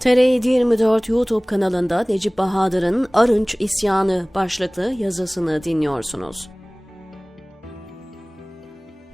TR 24 YouTube kanalında Necip Bahadır'ın Arınç İsyanı başlıklı yazısını dinliyorsunuz.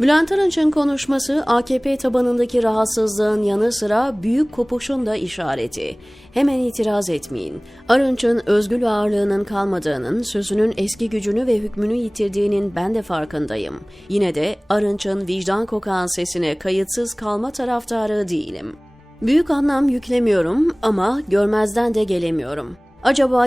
Bülent Arınç'ın konuşması AKP tabanındaki rahatsızlığın yanı sıra büyük kopuşun da işareti. Hemen itiraz etmeyin. Arınç'ın özgül ağırlığının kalmadığının, sözünün eski gücünü ve hükmünü yitirdiğinin ben de farkındayım. Yine de Arınç'ın vicdan kokan sesine kayıtsız kalma taraftarı değilim. Büyük anlam yüklemiyorum ama görmezden de gelemiyorum. Acaba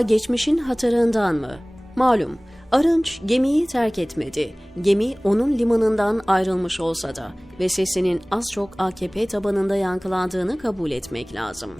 geçmişin hatırından mı? Malum, Arınç gemiyi terk etmedi. Gemi onun limanından ayrılmış olsa da ve sesinin az çok AKP tabanında yankılandığını kabul etmek lazım.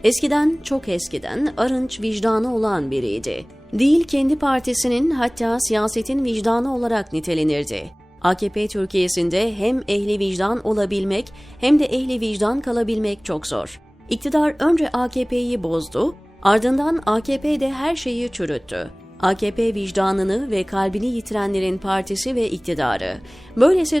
Eskiden, çok eskiden Arınç vicdanı olan biriydi. Değil kendi partisinin hatta siyasetin vicdanı olarak nitelenirdi. AKP Türkiye'sinde hem ehli vicdan olabilmek hem de ehli vicdan kalabilmek çok zor. İktidar önce AKP'yi bozdu, ardından AKP de her şeyi çürüttü. AKP vicdanını ve kalbini yitirenlerin partisi ve iktidarı. Böylesi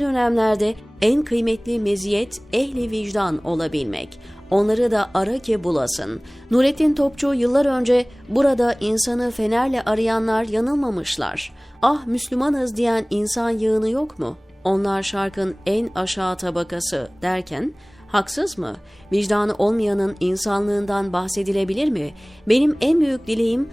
dönemlerde en kıymetli meziyet ehli vicdan olabilmek. Onları da ara ki bulasın. Nurettin Topçu yıllar önce burada insanı fenerle arayanlar yanılmamışlar. Ah Müslümanız diyen insan yığını yok mu? Onlar şarkın en aşağı tabakası derken Haksız mı? Vicdanı olmayanın insanlığından bahsedilebilir mi? Benim en büyük dileğim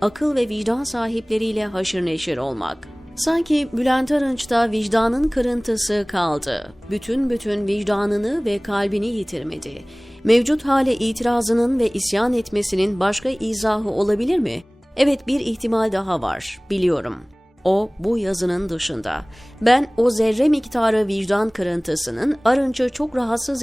akıl ve vicdan sahipleriyle haşır neşir olmak. Sanki Bülent Arınç'ta vicdanın kırıntısı kaldı. Bütün bütün vicdanını ve kalbini yitirmedi. Mevcut hale itirazının ve isyan etmesinin başka izahı olabilir mi? Evet bir ihtimal daha var, biliyorum. O bu yazının dışında. Ben o zerre miktarı vicdan kırıntısının Arınç'ı çok rahatsız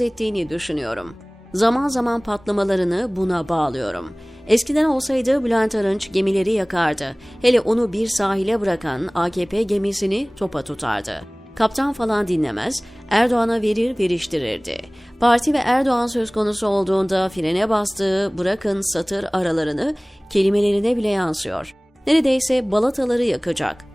ettiğini düşünüyorum. Zaman zaman patlamalarını buna bağlıyorum. Eskiden olsaydı Bülent Arınç gemileri yakardı. Hele onu bir sahile bırakan AKP gemisini topa tutardı. Kaptan falan dinlemez, Erdoğan'a verir veriştirirdi. Parti ve Erdoğan söz konusu olduğunda frene bastığı bırakın satır aralarını kelimelerine bile yansıyor. Neredeyse balataları yakacak.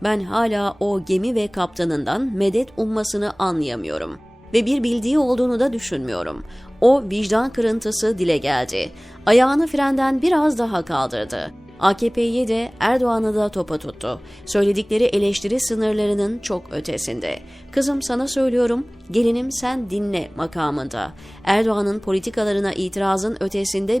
Ben hala o gemi ve kaptanından medet ummasını anlayamıyorum. Ve bir bildiği olduğunu da düşünmüyorum. O vicdan kırıntısı dile geldi. Ayağını frenden biraz daha kaldırdı. AKP'yi de Erdoğan'ı da topa tuttu. Söyledikleri eleştiri sınırlarının çok ötesinde. Kızım sana söylüyorum, gelinim sen dinle makamında. Erdoğan'ın politikalarına itirazın ötesinde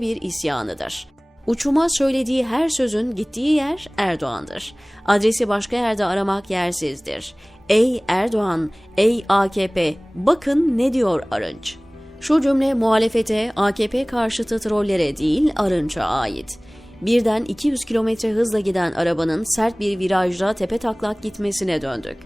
bir isyanıdır. Uçuma söylediği her sözün gittiği yer Erdoğan'dır. Adresi başka yerde aramak yersizdir. Ey Erdoğan, ey AKP, bakın ne diyor Arınç. Şu cümle muhalefete, AKP karşıtı trollere değil Arınç'a ait. Birden 200 kilometre hızla giden arabanın sert bir virajda tepe taklak gitmesine döndük.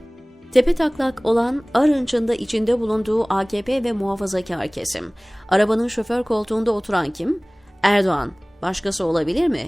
Tepe taklak olan Arınç'ın da içinde bulunduğu AKP ve muhafazakar kesim. Arabanın şoför koltuğunda oturan kim? Erdoğan. Başkası olabilir mi?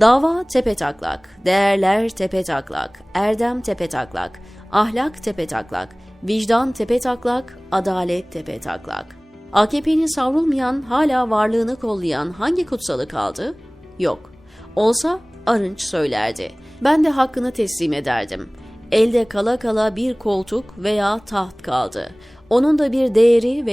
Dava tepe taklak, değerler tepe taklak, erdem tepe taklak, ahlak tepe taklak, vicdan tepe taklak, adalet tepe taklak. AKP'nin savrulmayan, hala varlığını kollayan hangi kutsalı kaldı? Yok. Olsa Arınç söylerdi. Ben de hakkını teslim ederdim. Elde kala kala bir koltuk veya taht kaldı. Onun da bir değeri ve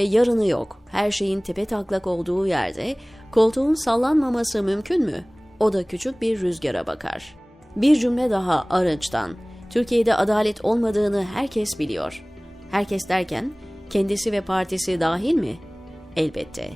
yarını yok. Her şeyin tepe taklak olduğu yerde koltuğun sallanmaması mümkün mü? O da küçük bir rüzgara bakar. Bir cümle daha Arınç'tan. Türkiye'de adalet olmadığını herkes biliyor. Herkes derken kendisi ve partisi dahil mi? Elbette.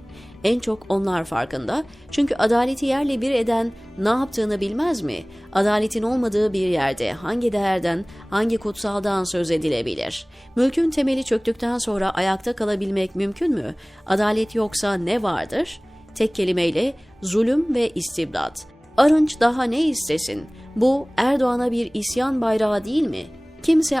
En çok onlar farkında. Çünkü adaleti yerle bir eden ne yaptığını bilmez mi? Adaletin olmadığı bir yerde hangi değerden, hangi kutsaldan söz edilebilir? Mülkün temeli çöktükten sonra ayakta kalabilmek mümkün mü? Adalet yoksa ne vardır? Tek kelimeyle zulüm ve istibdat. Arınç daha ne istesin? Bu Erdoğan'a bir isyan bayrağı değil mi? Kimse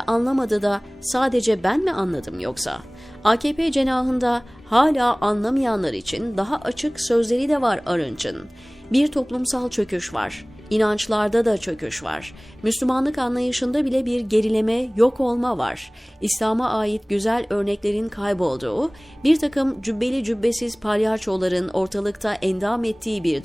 anlamadı da sadece ben mi anladım yoksa? AKP cenahında hala anlamayanlar için daha açık sözleri de var Arınç'ın. Bir toplumsal çöküş var. İnançlarda da çöküş var. Müslümanlık anlayışında bile bir gerileme, yok olma var. İslam'a ait güzel örneklerin kaybolduğu, bir takım cübbeli cübbesiz palyaçoların ortalıkta endam ettiği bir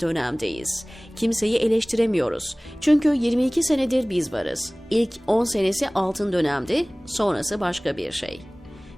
dönemdeyiz. Kimseyi eleştiremiyoruz. Çünkü 22 senedir biz varız. İlk 10 senesi altın dönemdi, sonrası başka bir şey.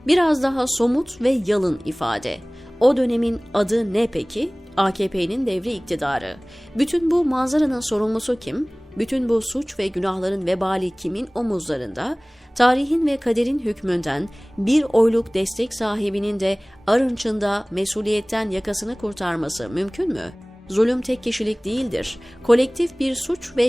Biraz daha somut ve yalın ifade. O dönemin adı ne peki? AKP'nin devri iktidarı. Bütün bu manzaranın sorumlusu kim? Bütün bu suç ve günahların vebali kimin omuzlarında? Tarihin ve kaderin hükmünden bir oyluk destek sahibinin de Arınç'ın da mesuliyetten yakasını kurtarması mümkün mü? Zulüm tek kişilik değildir. Kolektif bir suç ve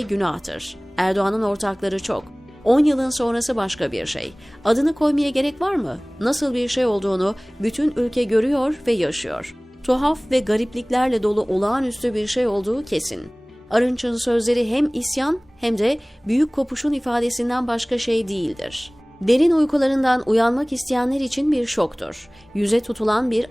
günahtır. Erdoğan'ın ortakları çok. 10 yılın sonrası başka bir şey. Adını koymaya gerek var mı? Nasıl bir şey olduğunu bütün ülke görüyor ve yaşıyor. Tuhaf ve garipliklerle dolu olağanüstü bir şey olduğu kesin. Arınç'ın sözleri hem isyan hem de büyük kopuşun ifadesinden başka şey değildir. Derin uykularından uyanmak isteyenler için bir şoktur. Yüze tutulan bir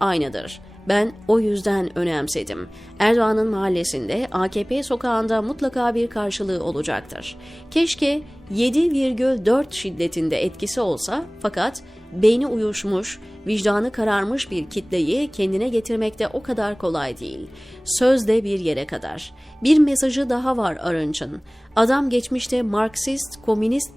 aynadır. Ben o yüzden önemsedim. Erdoğan'ın mahallesinde AKP sokağında mutlaka bir karşılığı olacaktır. Keşke 7,4 şiddetinde etkisi olsa fakat beyni uyuşmuş, vicdanı kararmış bir kitleyi kendine getirmekte o kadar kolay değil. Sözde bir yere kadar. Bir mesajı daha var Arınç'ın. Adam geçmişte Marksist Komünist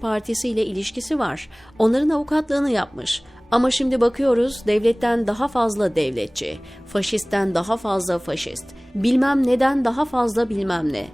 Partisi ile ilişkisi var. Onların avukatlığını yapmış. Ama şimdi bakıyoruz devletten daha fazla devletçi, faşistten daha fazla faşist, bilmem neden daha fazla bilmem ne.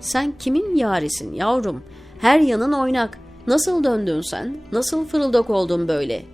Sen kimin yarisin yavrum? Her yanın oynak. Nasıl döndün sen? Nasıl fırıldak oldun böyle?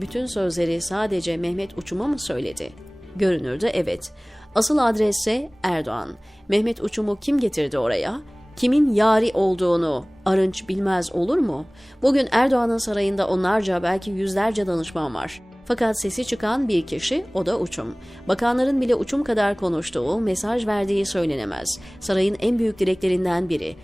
Bütün sözleri sadece Mehmet Uçum'a mı söyledi? Görünürde evet. Asıl adresse Erdoğan. Mehmet Uçum'u kim getirdi oraya? Kimin yari olduğunu Arınç bilmez olur mu? Bugün Erdoğan'ın sarayında onlarca belki yüzlerce danışman var. Fakat sesi çıkan bir kişi o da Uçum. Bakanların bile Uçum kadar konuştuğu, mesaj verdiği söylenemez. Sarayın en büyük direklerinden biri.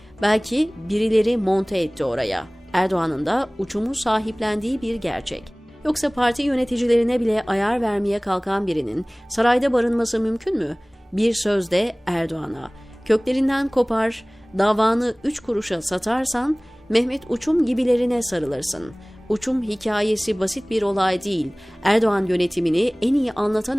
Belki birileri monte etti oraya. Erdoğan'ın da Uçum'u sahiplendiği bir gerçek. Yoksa parti yöneticilerine bile ayar vermeye kalkan birinin sarayda barınması mümkün mü? Bir sözde Erdoğan'a. Köklerinden kopar, davanı üç kuruşa satarsan Mehmet Uçum gibilerine sarılırsın. Uçum hikayesi basit bir olay değil. Erdoğan yönetimini en iyi anlatan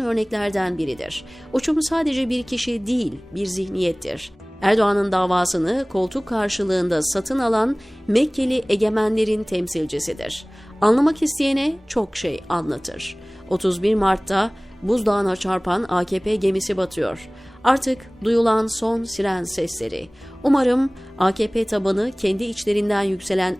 örneklerden biridir. Uçum sadece bir kişi değil, bir zihniyettir. Erdoğan'ın davasını koltuk karşılığında satın alan Mekkeli egemenlerin temsilcisidir. Anlamak isteyene çok şey anlatır. 31 Mart'ta buzdağına çarpan AKP gemisi batıyor. Artık duyulan son siren sesleri. Umarım AKP tabanı kendi içlerinden yükselen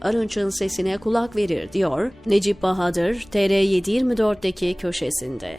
Arınç'ın sesine kulak verir diyor Necip Bahadır TR724'deki köşesinde.